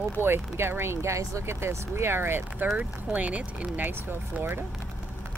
Oh boy, we got rain. Guys, look at this. We are at Third Planet in Niceville, Florida.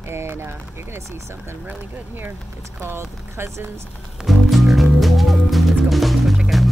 And uh, you're going to see something really good here. It's called Cousins Lobster. Let's go. Go check it out.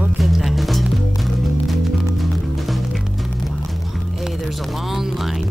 Look at that. Wow. Hey, there's a long line.